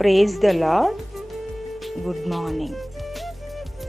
Praise the Lord good morning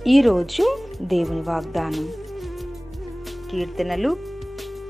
ఈరోజు దేవుని వాగ్దానం. కీర్తనలు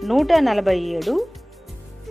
నూట నలభై ఏడు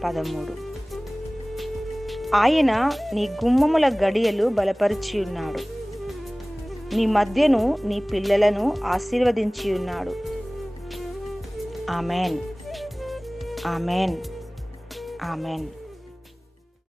పదమూడు. ఆయన నీ గుమ్మముల గడియలు బలపరిచి ఉన్నాడు. నీ మధ్యను నీ పిల్లలను ఆశీర్వదించి ఉన్నాడు. ఆమెన్. ఆమెన్. ఆమెన్.